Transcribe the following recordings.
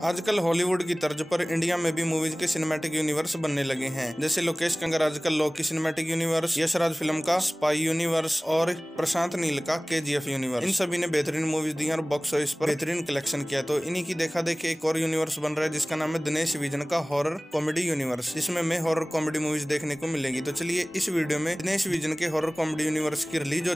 आजकल हॉलीवुड की तर्ज पर इंडिया में भी मूवीज़ के सिनेमैटिक यूनिवर्स बनने लगे हैं। जैसे लोकेश कंगर आजकल लॉ की सिनेमैटिक यूनिवर्स यशराज फ़िल्म का स्पाई यूनिवर्स और प्रशांत नील का के यूनिवर्स इन सभी ने बेहतरीन मूवीज़ दी और बॉक्स ऑफ़िस पर बेहतरीन कलेक्शन किया तो इन्हीं की देखा देखी एक और यूनिवर्स बन रहा है, जिसका नाम है दिनेश विजन का हॉरर कॉमेडी यूनिवर्स जिसमें हमें हॉरर कॉमेडी मूवीज़ देखने को मिलेगी। तो चलिए इस वीडियो में दिनेश विजन के हॉरर कॉमेडी यूनिवर्स की रिलीज़ हो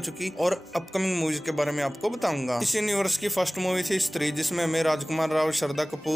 चुकी और अपकमिंग मूवीज़ के बारे में आपको बताऊँगा। इस यूनिवर्स की फ़र्स्ट मूवी थी स्त्री, जिसमें हमें राजकुमार राव, श्रद्धा कपूर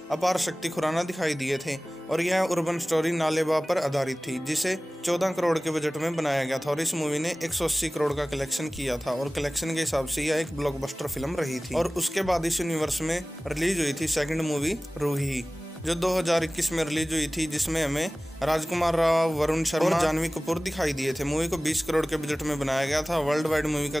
अपार शक्ति खुराना दिखाई दिए थे और यह उर्बन स्टोरी नालेबा पर आधारित थी, जिसे 14 करोड़ के बजट में बनाया गया था और इस मूवी ने 180 करोड़ का कलेक्शन किया था और कलेक्शन के हिसाब से यह एक ब्लॉकबस्टर फ़िल्म रही थी। और उसके बाद इस यूनिवर्स में रिलीज़ हुई थी सेकंड मूवी रूही जो 2021 में रिलीज़ हुई थी जिसमें हमें राजकुमार राव वरुण शर्मा और जानवी कपूर दिखाई दिए थे। मूवी को 20 करोड़ के बजट में बनाया गया था। वर्ल्ड वाइड मूवी का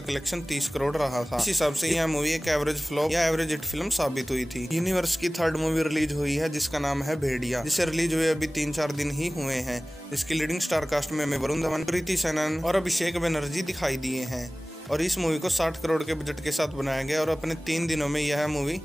कलेक्शन 30 करोड़ रहा था। इस हिसाब से यह मूवी एक एवरेज फ्लॉप या एवरेज हिट फ़िल्म साबित हुई थी। यूनिवर्स की थर्ड मूवी रिलीज़ हुई है जिसका नाम है भेड़िया जिसे रिलीज़ हुए अभी तीन चार दिन ही हुए हैं। इसकी लीडिंग स्टार कास्ट में हमें वरुण धवन प्रीति सेनन और अभिषेक बनर्जी दिखाई दिए हैं। और इस मूवी को 60 करोड़ के बजट के साथ बनाया गया और अपने तीन दिनों में यह मूवी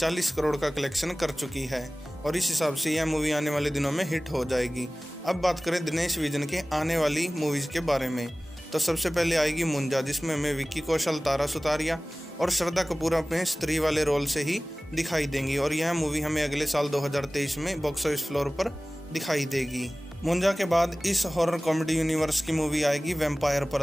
40 करोड़ का कलेक्शन कर चुकी है। और इस हिसाब से यह मूवी आने वाले दिनों में हिट हो जाएगी। अब बात करें दिनेश विजन के आने वाली मूवीज़ के बारे में। तो सबसे पहले आएगी मुंजा, जिसमें हमें विक्की कौशल, तारा सुतारिया और श्रद्धा कपूर अपने स्त्री वाले रोल से ही दिखाई देंगी और यह मूवी हमें अगले साल 2023 में बॉक्स ऑफ़िस फ्लोर पर दिखाई देगी। मुंजा के बाद इस हॉरर कॉमेडी यूनिवर्स की मूवी आएगी वेम्पायर पर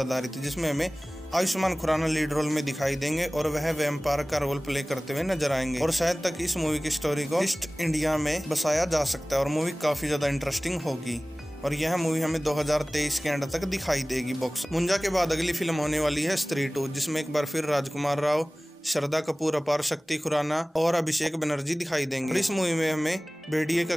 आधारित, जिसमें हमें आयुष्मान खुराना लीड रोल में दिखाई देंगे और वह वेम्पायर का रोल प्ले करते हुए नज़र आएँगे। और शायद तक इस मूवी की स्टोरी को ईस्ट इंडिया में बसाया जा सकता है और मूवी काफ़ी ज़्यादा इंटरेस्टिंग होगी। और यह मूवी हमें 2023 के एंड तक दिखाई देगी बॉक्स मुंजा के बाद अगली फ़िल्म होने वाली है स्त्री टू जिसमें एक बार फिर राजकुमार राव श्रद्धा कपूर, अपार शक्ति खुराना और अभिषेक बनर्जी दिखाई देंगे। इस मूवी में हमें भेड़िए का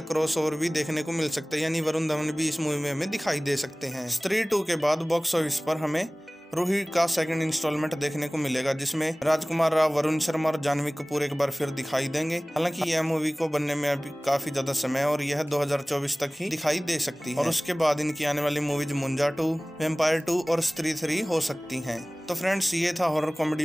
क्रॉस ओवर भी देखने को मिल सकता है, यानी वरुण धवन भी इस मूवी में हमें दिखाई दे सकते हैं। स्त्री टू के बाद बॉक्स ऑफ़िस पर हमें रूही का सेकंड इंस्टॉलमेंट देखने को मिलेगा, जिसमें राजकुमार राव, वरुण शर्मा और जानवी कपूर एक बार फिर दिखाई देंगे। हालाँकि यह मूवी को बनने में अभी काफ़ी ज़्यादा समय है और यह 2024 तक ही दिखाई दे सकती है। और उसके बाद इनकी आने वाली movies Munjya two vampire two और स्त्री थ्री हो सकती है। तो फ्रेंड्स ये था हॉरर कॉमेडी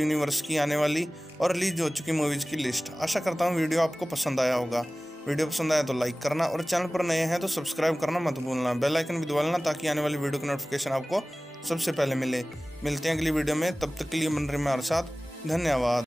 यूनिवर्स की आने वाली और रिलीज़ हो चुकी मूवीज़ की लिस्ट आशा करता हूँ वीडियो आपको पसंद आया होगा। वीडियो पसंद आया तो लाइक करना और चैनल पर नए हैं तो सब्सक्राइब करना मत भूलना। बेल आइकन भी दबा लेना ताकि आने वाली वीडियो की नोटिफिकेशन आपको सबसे पहले मिले, मिलते हैं अगली वीडियो में, तब तक के लिए मन रहे हमारे साथ, धन्यवाद।